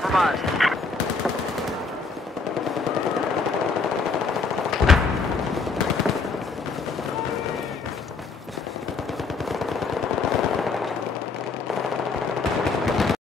compromised.